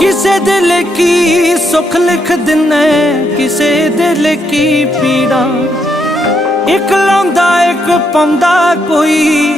ਕਿਸੇ ਦੇ ਲਈ ਕੀ ਸੁੱਖ ਲਿਖ ਦਿੰਨੇ, ਕਿਸੇ ਦੇ ਲਈ ਕੀ ਪੀੜਾ। ਇੱਕ ਲਾਉਂਦਾ, ਇੱਕ ਪਾਉਂਦਾ ਕੋਈ,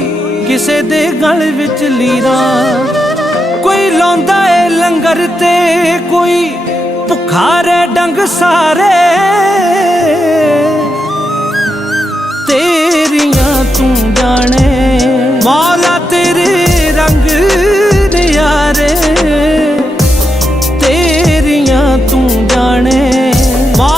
ਕਿਸੇ ਦੇ ਗਲ ਵਿੱਚ ਲੀਰਾ ਕੋਈ ਲਾਉਂਦਾ ਏ ਲੰਗਰ ਤੇ, ਕੋਈ ਭੁੱਖਾ ਰਹਿ ਡੰਗ ਸਾਰੇ। ਤੇਰੀਆਂ ਤੂੰ ਜਾਣੇ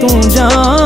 तू जा